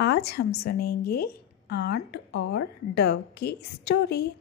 आज हम सुनेंगे आंट और डव की स्टोरी।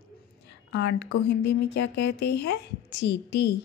आंट को हिंदी में क्या कहते हैं? चीटी।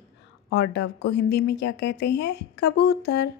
और डव को हिंदी में क्या कहते हैं? कबूतर।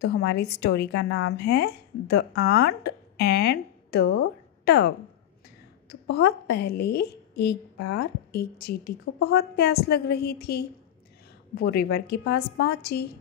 तो हमारी स्टोरी का नाम है the ant and the dove. तो बहुत पहले एक बार एक चीटी को बहुत प्यास लग रही थी। वो रिवर के पास पहुँची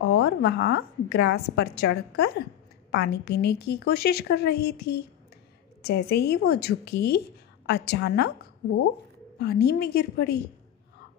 और वहाँ ग्रास पर चढ़कर पानी पीने की कोशिश कर रही थी। जैसे ही वो झुकी, अचानक वो पानी में गिर पड़ी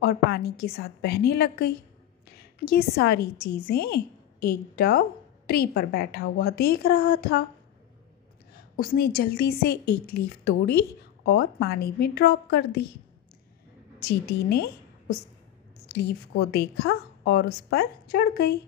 और पानी के साथ बहने लग गई। ये सारी चीज़ें एक डव ट्री पर बैठा हुआ देख रहा था। उसने जल्दी से एक लीफ तोड़ी और पानी में ड्रॉप कर दी। चीटी ने उस लीफ को देखा और उस पर चढ़ गई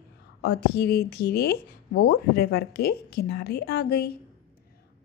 और धीरे धीरे वो रिवर के किनारे आ गई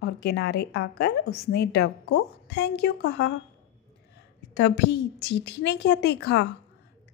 और किनारे आकर उसने डव को थैंक यू कहा। तभी चीठी ने क्या देखा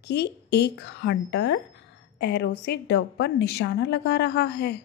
कि एक हंटर एरो से डव पर निशाना लगा रहा है।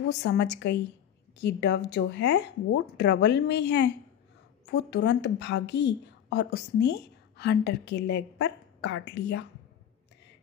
वो समझ गई कि डव जो है वो ट्रबल में है। वो तुरंत भागी और उसने हंटर के लेग पर काट लिया।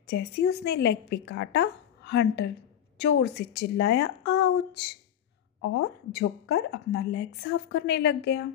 जैसे उसने लेग पे काटा हंटर ज़ोर से चिल्लाया, आउच! और झुककर अपना लेग साफ़ करने लग गया।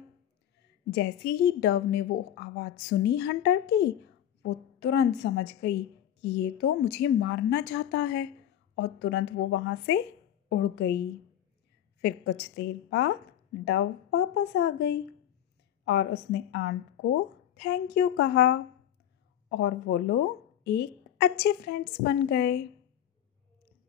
जैसे ही डव ने वो आवाज़ सुनी हंटर की, वो तुरंत समझ गई कि ये तो मुझे मारना चाहता है और तुरंत वो वहाँ से उड़ गई। फिर कुछ देर बाद डव वापस आ गई और उसने आंट को थैंक यू कहा और वो लोग एक अच्छे फ्रेंड्स बन गए।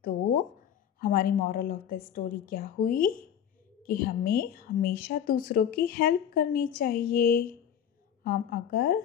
तो हमारी मॉरल ऑफ़ द स्टोरी क्या हुई? कि हमें हमेशा दूसरों की हेल्प करनी चाहिए। हम अगर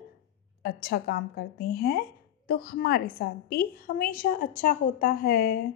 अच्छा काम करते हैं तो हमारे साथ भी हमेशा अच्छा होता है।